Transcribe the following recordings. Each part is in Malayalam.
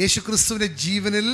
യേശുക്രിസ്തുവിന്റെ ജീവനിൽ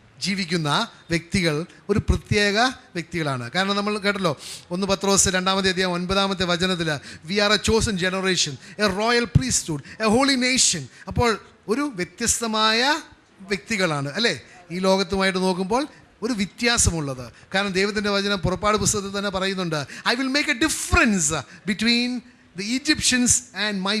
ജീവിക്കുന്ന വ്യക്തികൾ ഒരു പ്രത്യേക വ്യക്തികളാണ്. കാരണം നമ്മൾ കേട്ടല്ലോ ഒന്ന് പത്രോസ് രണ്ടാമത്തെ അധ്യായം ഒൻപതാമത്തെ വചനത്തിൽ we are a chosen generation a royal priesthood a holy nation അപ്പോൾ ഒരു വ്യത്യസ്തമായ വ്യക്തികളാണ് അല്ലേ? ഈ ലോകത്തുമായിട്ട് നോക്കുമ്പോൾ ഒരു വ്യത്യാസമുള്ളത്. കാരണം ദൈവത്തിന്റെ വചനം പുറപ്പാട് പുസ്തകത്തിൽ തന്നെ പറയുന്നുണ്ട് I will make a difference between the Egyptians and my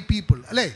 people അല്ലേ?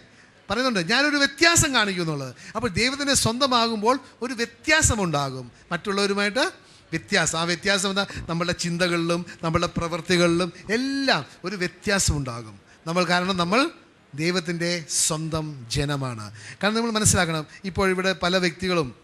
പറയുന്നുണ്ട് ഞാനൊരു വ്യത്യാസം കാണിക്കും എന്നുള്ളത്. അപ്പോൾ ദൈവത്തിന്റെ സ്വന്തമാകുമ്പോൾ ഒരു വ്യത്യാസമുണ്ടാകും. മറ്റുള്ളവരുമായിട്ട് വ്യത്യാസം. ആ വ്യത്യാസം എന്താ? നമ്മളുടെ ചിന്തകളിലും നമ്മളുടെ പ്രവൃത്തികളിലും എല്ലാം ഒരു വ്യത്യാസമുണ്ടാകും. നമ്മൾ കാരണം നമ്മൾ ദൈവത്തിന്റെ സ്വന്തം ജനമാണ്. കാരണം നമ്മൾ മനസ്സിലാക്കണം ഇപ്പോൾ ഇവിടെ പല വ്യക്തികളും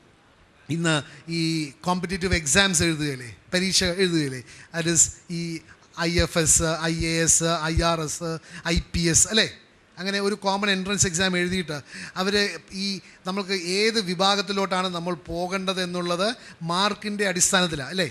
ഇന്ന് ഈ കോമ്പറ്റേറ്റീവ് എക്സാംസ് എഴുതുകയില്ലേ? പരീക്ഷ എഴുതുകയില്ലേ? അറ്റ് ഈ I F S I A S I R S I P S അല്ലേ? അങ്ങനെ ഒരു കോമൺ എൻട്രൻസ് എക്സാം എഴുതിയിട്ട് അവർ ഈ നമ്മൾക്ക് ഏത് വിഭാഗത്തിലോട്ടാണ് നമ്മൾ പോകേണ്ടത് എന്നുള്ളത് മാർക്കിന്റെ അടിസ്ഥാനത്തിലാണ് അല്ലേ?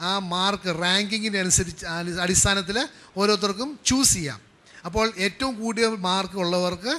ആ മാർക്ക് റാങ്കിങ്ങിന്റെ അനുസരിച്ച് അടിസ്ഥാനത്തിൽ ഓരോരുത്തർക്കും ചൂസ് ചെയ്യാം. അപ്പോൾ ഏറ്റവും കൂടിയ മാർക്ക് ഉള്ളവർക്ക്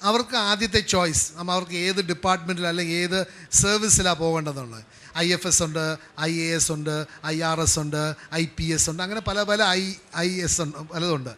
അവർക്ക് ആദ്യത്തെ ചോയ്സ് അവർക്ക് ഏത് ഡിപ്പാർട്ട്മെന്റിൽ അല്ലെങ്കിൽ ഏത് സർവീസിലാണ് പോകേണ്ടതെന്നുള്ളത് ഐ എഫ് എസ് ഉണ്ട് ഐ എ എസ് ഉണ്ട് ഐ ആർ എസ് ഉണ്ട് ഐ പി എസ് ഉണ്ട് അങ്ങനെ പല പല ഐ ഐ എസ് ഉണ്ട് പലതുണ്ട്.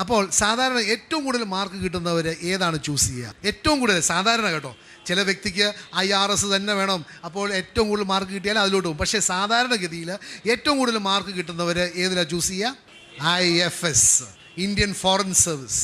അപ്പോൾ സാധാരണ ഏറ്റവും കൂടുതൽ മാർക്ക് കിട്ടുന്നവർ ഏതാണ് ചൂസ് ചെയ്യുക? ഏറ്റവും കൂടുതൽ സാധാരണ കേട്ടോ. ചില വ്യക്തിക്ക് ഐ ആർ എസ് തന്നെ വേണം. അപ്പോൾ ഏറ്റവും കൂടുതൽ മാർക്ക് കിട്ടിയാൽ അതിലോട്ട് പോകും. പക്ഷേ സാധാരണഗതിയിൽ ഏറ്റവും കൂടുതൽ മാർക്ക് കിട്ടുന്നവർ ഏതിലാണ് ചൂസ് ചെയ്യുക? I F S Indian foreign service.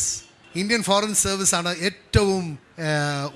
Indian foreign service ആണ് ഏറ്റവും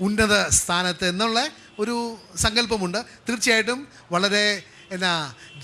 ഉന്നത സ്ഥാനത്ത് എന്നുള്ള ഒരു സങ്കല്പമുണ്ട്. തീർച്ചയായിട്ടും വളരെ എന്നാ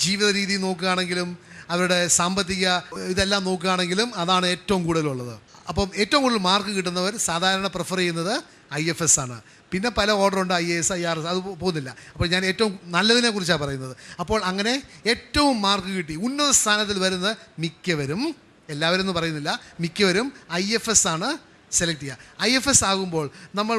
ജീവിത രീതി നോക്കുകയാണെങ്കിലും അവരുടെ സാമ്പത്തിക ഇതെല്ലാം നോക്കുകയാണെങ്കിലും അതാണ് ഏറ്റവും കൂടുതലുള്ളത്. അപ്പം ഏറ്റവും കൂടുതൽ മാർക്ക് കിട്ടുന്നവർ സാധാരണ പ്രിഫർ ചെയ്യുന്നത് ഐ എഫ് എസ് ആണ്. പിന്നെ പല ഓർഡറുണ്ട് I A S I R S അത് പോകുന്നില്ല. അപ്പോൾ ഞാൻ ഏറ്റവും നല്ലതിനെ കുറിച്ചാണ് പറയുന്നത്. അപ്പോൾ അങ്ങനെ ഏറ്റവും മാർക്ക് കിട്ടി. ഉന്നത സ്ഥാനത്തിൽ വരുന്ന മിക്കവരും എല്ലാവരും എന്ന് പറയുന്നില്ല മിക്കവരും ഐ എഫ് എസ് ആണ്. സെലക്ട് ചെയ്യുക. ഐ എഫ് എസ് ആകുമ്പോൾ നമ്മൾ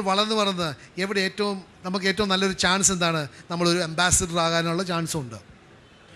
വളർന്ന് വളർന്ന് എവിടെ ഏറ്റവും നമുക്ക് ഏറ്റവും നല്ലൊരു ചാൻസ് എന്താണ്? നമ്മളൊരു അംബാസിഡർ ആകാനുള്ള ചാൻസും ഉണ്ട്.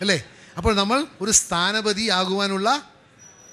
അല്ലേ? അപ്പോൾ നമ്മൾ ഒരു സ്ഥാനപതി ആകുവാനുള്ള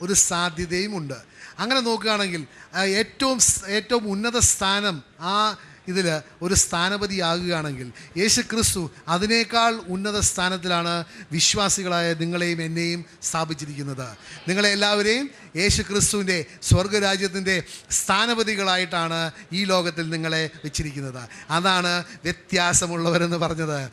ഒരു സാധ്യതയും ഉണ്ട്. അങ്ങനെ നോക്കുകയാണെങ്കിൽ ഏറ്റവും ഏറ്റവും ഉന്നത സ്ഥാനം ആ ഇതിൽ ഒരു സ്ഥാനപതി ആകുകയാണെങ്കിൽ യേശു ക്രിസ്തു അതിനേക്കാൾ ഉന്നത സ്ഥാനത്തിലാണ് വിശ്വാസികളായ നിങ്ങളെയും എന്നെയും സ്ഥാപിച്ചിരിക്കുന്നത്. നിങ്ങളെ എല്ലാവരെയും യേശു ക്രിസ്തുവിന്റെ സ്വർഗരാജ്യത്തിന്റെ സ്ഥാനപതികളായിട്ടാണ് ഈ ലോകത്തിൽ നിങ്ങളെ വെച്ചിരിക്കുന്നത്. അതാണ് വ്യത്യാസമുള്ളവരെന്ന് പറഞ്ഞത്.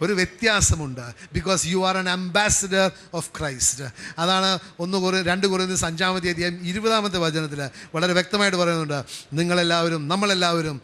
ഒരു വ്യത്യാസമുണ്ട്. Because you are an ambassador of Christ അതാണ് ഒന്ന് കുറേ രണ്ട് കുറേ അഞ്ചാമത്തെ അധ്യായം ഇരുപതാമത്തെ വചനത്തിൽ വളരെ വ്യക്തമായിട്ട് പറയുന്നുണ്ട്. നിങ്ങളെല്ലാവരും നമ്മളെല്ലാവരും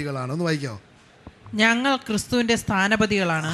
സ്ഥാനപതികളാണ് ഒന്ന് വായിക്കോ. ഞങ്ങൾ ക്രിസ്തുവിന്റെ സ്ഥാനപതികളാണ്.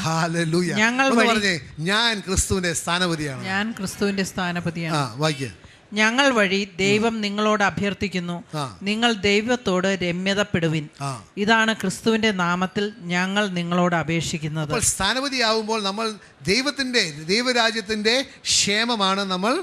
ഞങ്ങൾ വഴി- പറഞ്ഞേ ഞാൻ ക്രിസ്തുവിന്റെ സ്ഥാനപതിയാണ്. ഞാൻ ക്രിസ്തുവിന്റെ സ്ഥാനപതിയാണ്. വായിക്കുക ഞങ്ങൾ വഴി ദൈവം നിങ്ങളോട് അഭ്യർത്ഥിക്കുന്നു. നിങ്ങൾ ദൈവത്തോട് രമ്യതപ്പെടുവിൻ. ഇതാണ് ക്രിസ്തുവിന്റെ നാമത്തിൽ ഞങ്ങൾ നിങ്ങളോട് അപേക്ഷിക്കുന്നത്. സ്ഥാനപതി സ്ഥാനപതിയാവുമ്പോൾ നമ്മൾ ദൈവത്തിന്റെ ദൈവരാജ്യത്തിന്റെ ക്ഷേമമാണ് നമ്മൾ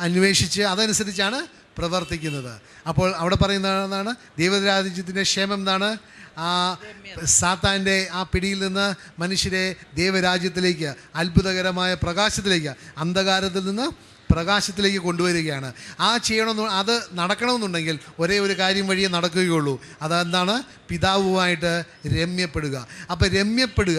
അന്വേഷിച്ച് അതനുസരിച്ചാണ് പ്രവർത്തിക്കുന്നത്. അപ്പോൾ അവിടെ പറയുന്നതാണ് ദൈവരാജ്യത്തിന്റെ ക്ഷേമം എന്താണ്? ആ സാത്താന്റെ ആ പിടിയിൽ നിന്ന് മനുഷ്യരെ ദൈവരാജ്യത്തിലേക്ക് അത്ഭുതകരമായ പ്രകാശത്തിലേക്ക് അന്ധകാരത്തിൽ നിന്ന് പ്രകാശത്തിലേക്ക് കൊണ്ടുവരികയാണ്. ആ ചെയ്യണമെന്ന് അത് നടക്കണമെന്നുണ്ടെങ്കിൽ ഒരേ ഒരു കാര്യം വഴിയേ നടക്കുകയുള്ളൂ. അതെന്താണ്? പിതാവുമായിട്ട് രമ്യപ്പെടുക. അപ്പോൾ രമ്യപ്പെടുക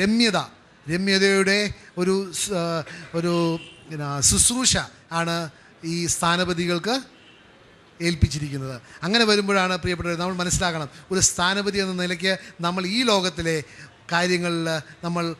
രമ്യത രമ്യതയുടെ ഒരു ഒരു ശുശ്രൂഷ ആണ് ഈ സ്ഥാനപതികൾക്ക് ഏൽപ്പിച്ചിരിക്കുന്നത്. അങ്ങനെ വരുമ്പോഴാണ് പ്രിയപ്പെട്ടവർ നമ്മൾ മനസ്സിലാക്കണം ഒരു സ്ഥാനപതി എന്ന നിലയ്ക്ക് നമ്മൾ ഈ ലോകത്തിലെ കാര്യങ്ങളിൽ നമ്മൾ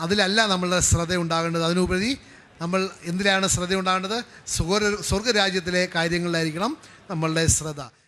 അതിലല്ല നമ്മളുടെ ശ്രദ്ധ ഉണ്ടാകേണ്ടത്. അതിനുപരി നമ്മൾ എന്തിലാണ് ശ്രദ്ധ ഉണ്ടാകേണ്ടത്? സ്വർഗ സ്വർഗരാജ്യത്തിലെ കാര്യങ്ങളിലായിരിക്കണം നമ്മളുടെ ശ്രദ്ധ.